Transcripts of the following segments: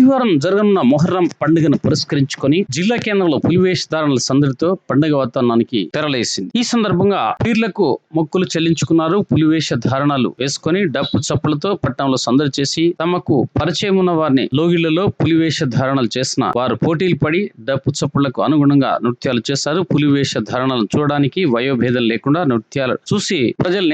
ఆదివారం జరగనున్న మొహర్రం పండుగను పురస్కరించుకొని జిల్లా కేంద్రంలో పులివేషధారణల సందడితో పండుగ వాతావరణానికి తెరలేసింది. ఈ సందర్భంగా పీర్లకు మొక్కులు చెల్లించుకున్నారు. పులివేష ధారణలు వేసుకొని డప్పు చప్పులతో పట్టణంలో సందడి చేసి తమకు పరిచయం ఉన్న వారిని లోగిళ్ళలో పులివేష ధారణలు చేసిన వారు పోటీలు పడి డప్పు చప్పులకు అనుగుణంగా నృత్యాలు చేశారు. పులివేష ధారణలను చూడడానికి వయోభేదం లేకుండా నృత్యాలు చూసి ప్రజలు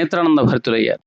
నేత్రానంద భరితులయ్యారు.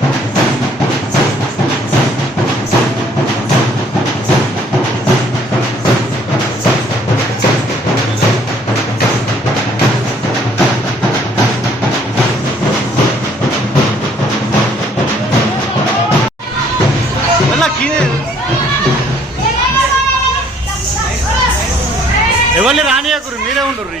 ఎవరిని రానియకురు మీరే ఉండరు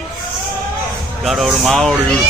గాడవాడు మావాడు చూడు.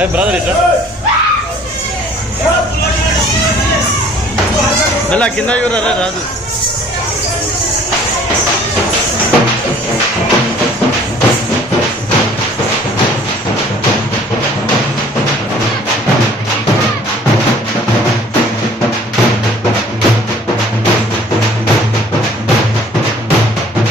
ఏ బ్రదర్ ఇట్లా మెల్ల కింద చూడరా రాజు.